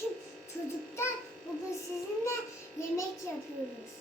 Selamünaleyküm çocuklar. Bugün sizinle yemek yapıyoruz.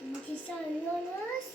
Domatesi alıyoruz.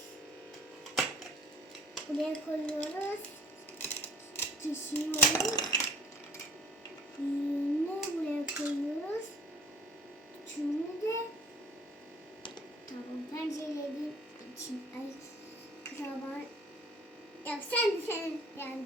Buraya koyuyoruz. Pişiriyoruz. Büyüğünü buraya koyuyoruz. Küçüğünü de tamam pencerelerin için ay kravan ya sen sen yani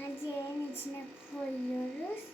pencerenin içine koyuyoruz.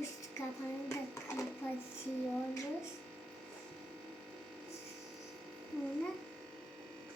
Üst kapağını da kapatıyoruz. Sonra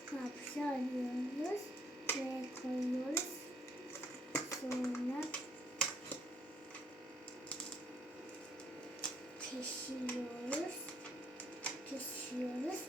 kapısı alıyoruz. Buraya koyuyoruz. Sonra kesiyoruz. Kesiyoruz.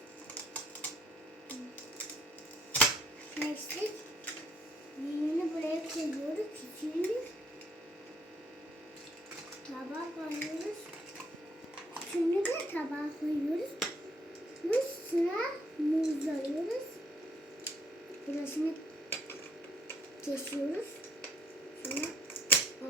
Kestik. Büyüğünü buraya koyuyoruz. Küçüğünü tabağa koyuyoruz. Küçüğünü de tabağa koyuyoruz. Bu sıra muz alıyoruz. Burasını kesiyoruz. Sonra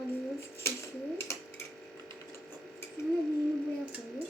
alıyoruz, kesiyoruz. Sonra büyüğünü buraya koyuyoruz.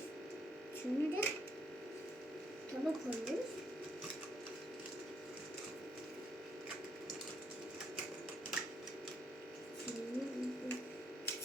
Şunu da taba koyuyoruz.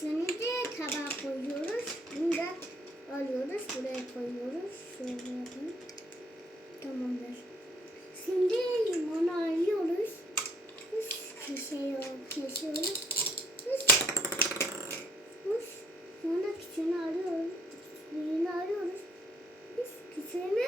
Şunu da tabağa koyuyoruz. Bunu da alıyoruz. Buraya koyuyoruz. Şöyle yapayım. Tamamdır. Şimdi limonu alıyoruz. Biz kesiyoruz. Kesiyoruz. Biz, biz sonra küçüğünü alıyoruz. Büyüğünü alıyoruz. Biz küçüğünü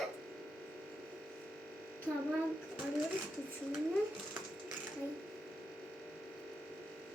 tabak alıyoruz. Küçüğünü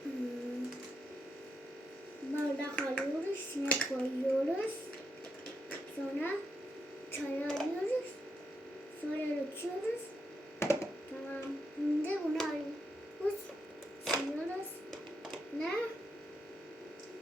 hmm, bardak alıyoruz. İçine koyuyoruz. Sonra çay alıyoruz. Sonra döküyoruz. Tamam. Şimdi bunu alıyoruz. Siliyoruz. Ne?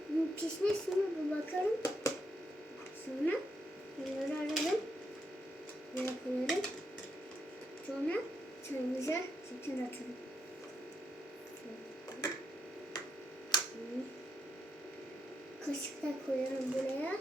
Bu pişmiş mi? Bir bakalım. Sonra bunları alalım. Buraya koyalım. Sonra çayımıza sütün atalım. Hı. Kaşık da koyalım buraya.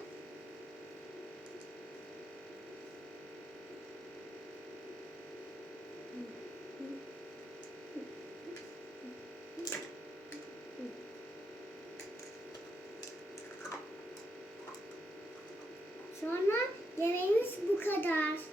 Sonra yemeğimiz bu kadar.